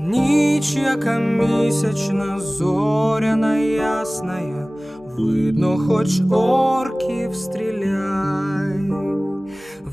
Ніч, яка місячна, зоряна ясная, видно, хоч орків стріляй.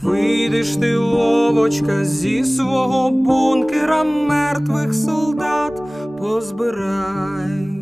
Вийдеш ти, ловочка, зі свого бункера мертвих солдат позбирай.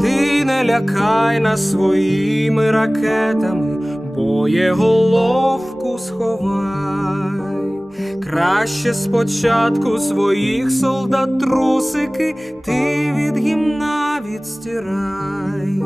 Ти не лякай нас своїми ракетами, боєголовку сховай. Краще спочатку своїх солдат трусики ти від гімна відстирай.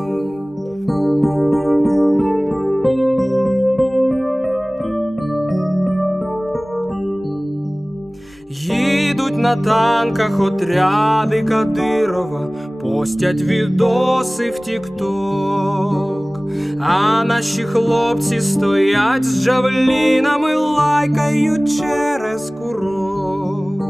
Їдуть на танках отряди Кадирова, постять відоси в тікток. А наші хлопці стоять з джавелінами, лайкають через курок.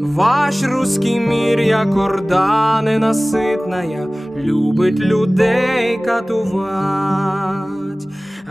Ваш руський мір, як орда ненаситная, любить людей катувать.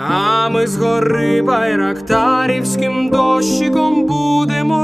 А ми з гори байрактарівським дощиком будемо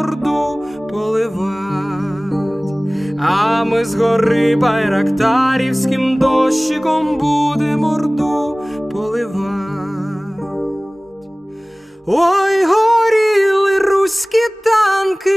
Ми з гори байрактарівським дощиком будемо орду поливать. Ой, горіли руські танки.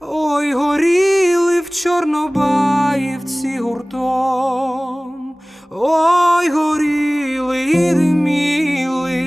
Ой, горіли в Чорнобаївці гуртом. Ой, горіли і диміли,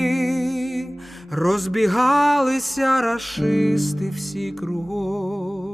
розбігалися рашисти всі кругом.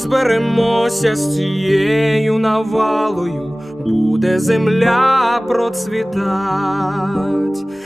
Розберемося з цією навалою, буде земля процвітать.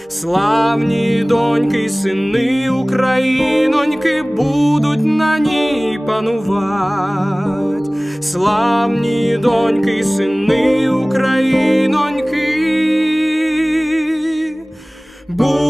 Славні доньки й сини Україноньки будуть на ній панувать. Славні доньки й сини Україноньки будуть